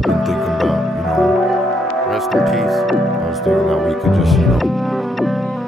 just been thinking about, you know, rest in peace. I was thinking that we could just, you know,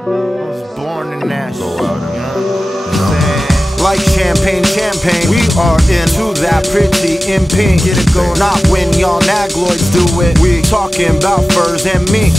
I was born in Nashville. go out and, You know you what I'm know. saying? Like champagne, champagne. We are into that pretty in pink. Get it going. Not when y'all nagloids do it. We talking about furs and me.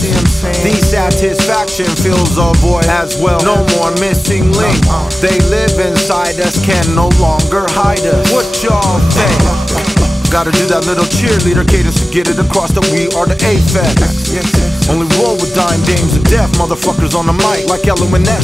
The satisfaction fills a void as well. No more missing link. They live inside us, can no longer hide us. What y'all think? Gotta do that little cheerleader cadence to get it across that we are the AFAX. Only roll with dime dames and deaf motherfuckers on the mic like Ella and Ness.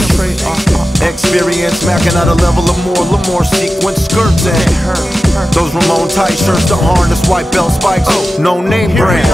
Experience smacking at a level of more, Lamore sequence skirts and those Ramon tight shirts, the harness, white belt spikes, no name brand.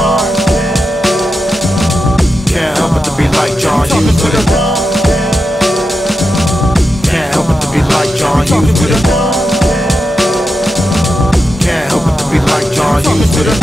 John Hughes with it.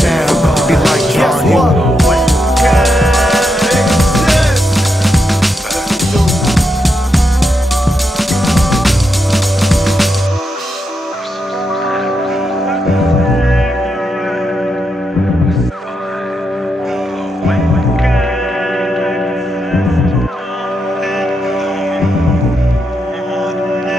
Can't help it to be like John. I've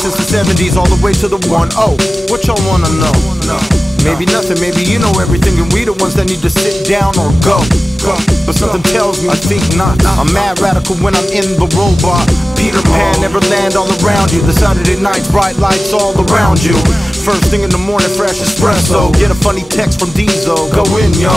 since the 70s, all the way to the 1 0. What y'all wanna know? No. Maybe nothing, maybe you know everything, and we the ones that need to sit down or go. Go. But something tells me I think not. I'm mad radical when I'm in the robot. Peter Pan, never land all around you. The Saturday nights, bright lights all around you. First thing in the morning, fresh espresso. Get a funny text from Diesel. Go in, yo.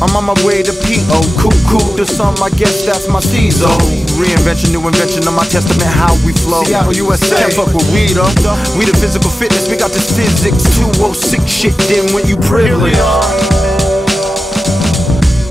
I'm on my way to P.O. Cuckoo to some, I guess that's my CISO. Reinvention, new invention of my testament, how we flow. Seattle, USA. Can't fuck with we though. We the physical fitness, we got this physics 206 shit. Then when you privilege.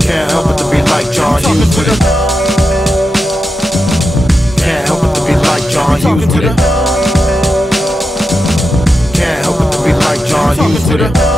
Can't help it to be like John Hughes with it. Can't help it to be like John Hughes with it. Can't help it to be like John Hughes with it.